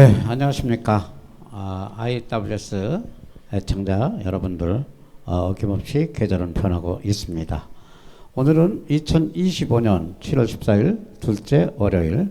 네, 안녕하십니까. 아, IWS 애청자 여러분들 어, 어김없이 계절은 변하고 있습니다. 오늘은 2025년 7월 14일 둘째 월요일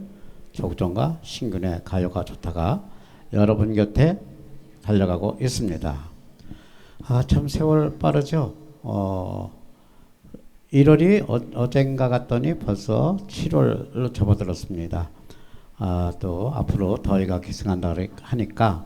조국종과 신균의 가요가 좋다가 여러분 곁에 달려가고 있습니다. 아, 참 세월 빠르죠. 어, 1월이 어, 어젠가 갔더니 벌써 7월로 접어들었습니다. 아, 또 앞으로 더위가 기승한다 하니까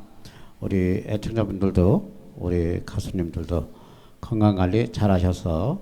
우리 애청자분들도 우리 가수님들도 건강 관리 잘 하셔서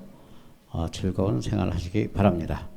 어, 즐거운 생활 하시기 바랍니다.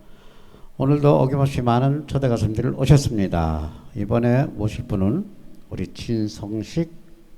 오늘도 어김없이 많은 초대 가수님들 오셨습니다. 이번에 모실 분은 우리 진성식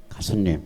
가수님.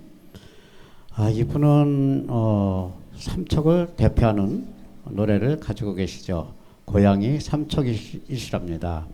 아, 이분은 어, 삼척을 대표하는 노래를 가지고 계시죠. 고향이 삼척이시랍니다.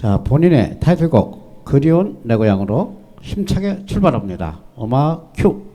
자, 본인의 타이틀곡 그리운 내 고향으로 힘차게 출발합니다. 음악 큐.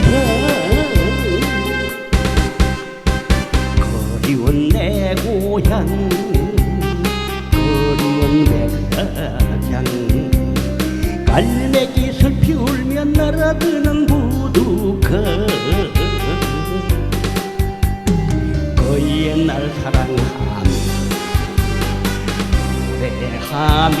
사랑하며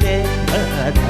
내 사랑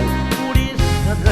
우리 사랑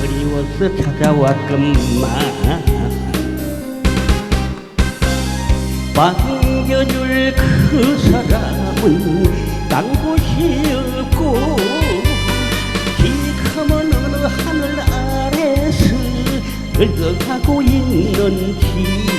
그리워서 찾아왔건만 반겨줄 그 사람은 딴 곳이 없고 기컴은 어느 하늘 아래서 늙어가고 있는지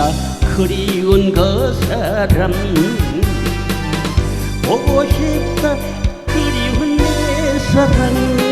싶다 그리운 그 사람. 보고 싶다 그리운 내 사랑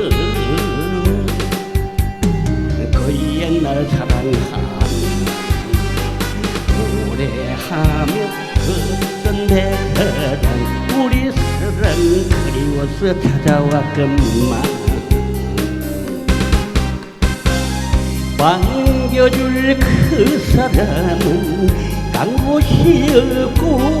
반겨줄 그 사람은 간 곳이 없고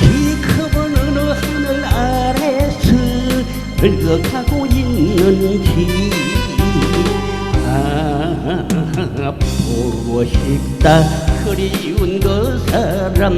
기커먼 어느 하늘 아래서 늙어가고 있는지 아 보고 싶다 그리운 그 사람.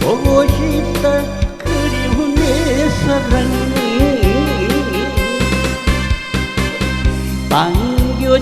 보고 싶다 그리운 내 사랑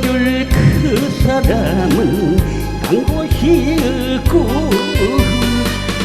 반겨줄 그 사람은 간 곳이 없고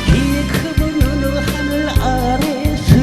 기커먼 어느 하늘 아래서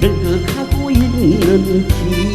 늙어가고 있는지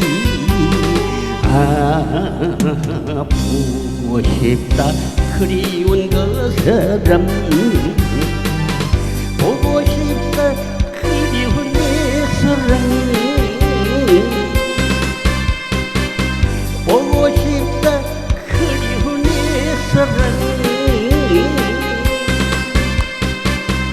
아 보고 싶다. 그리운 그 사람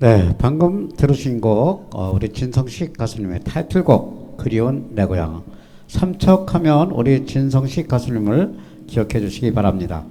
네, 방금 들으신 곡 어, 우리 진성식 가수님의 타이틀곡 그리운 내 고향. 삼척하면 우리 진성식 가수님을 기억해 주시기 바랍니다.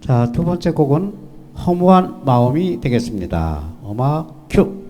자, 두 번째 곡은 허무한 마음이 되겠습니다. 음악 큐.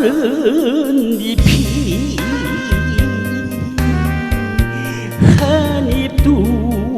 마른 잎이 한입 두위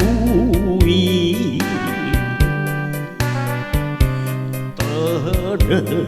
떨어지던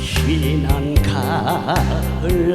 지난 가을날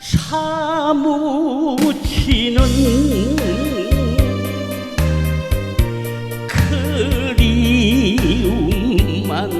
사무치는 그리움만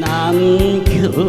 남겨놓고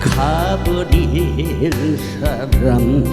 가버린 사람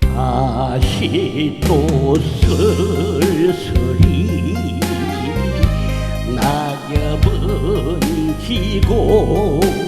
다시 또 쓸쓸히 낙엽은 지고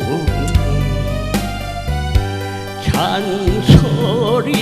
잔소리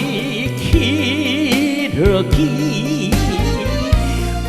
기러기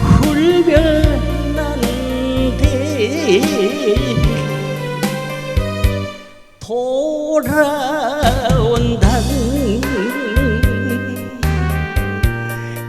훌변한데 돌아온다는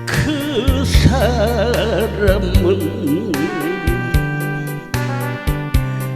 그 사람은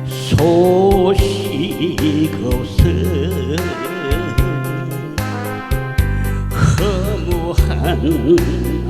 소식 Ah, não ah.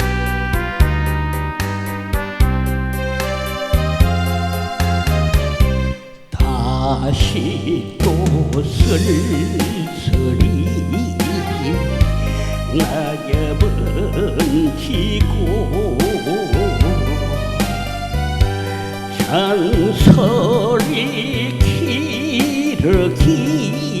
기러기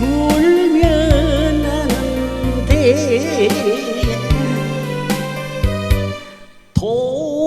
울면 안 돼.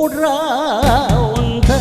돌아온다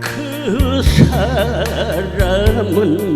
그 사람은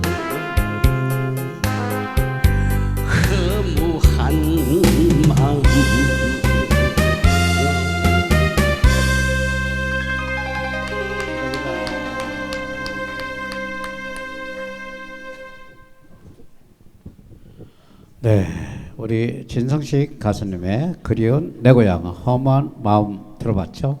우리 진성식 가수님의 그리운 내 고향 험한 마음 들어봤죠?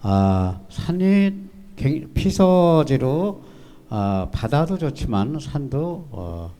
아, 산이 굉- 피서지로 아, 바다도 좋지만 산도 어,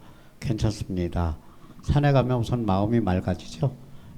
괜찮습니다. 산에 가면 우선 마음이 맑아지죠.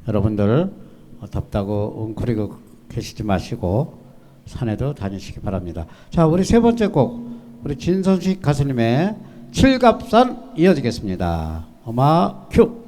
여러분들 어, 덥다고 웅크리고 계시지 마시고 산에도 다니시기 바랍니다. 자, 우리 세 번째 곡 우리 진성식 가수님의 칠갑산 이어지겠습니다. 음악 큐.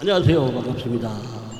안녕하세요. 반갑습니다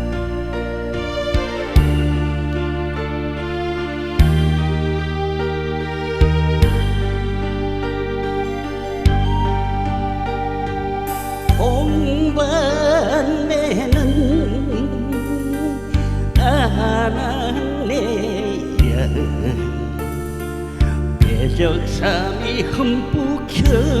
배적삼이 흠뻑 켰는다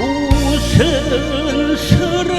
무슨 사람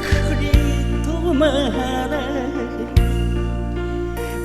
그리도 많아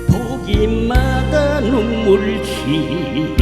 보기마다 눈물 지나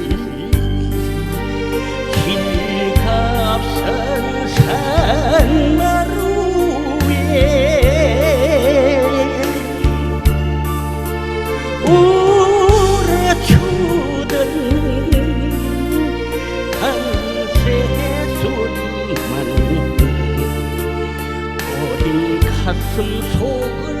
가슴 속을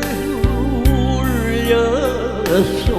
울렸소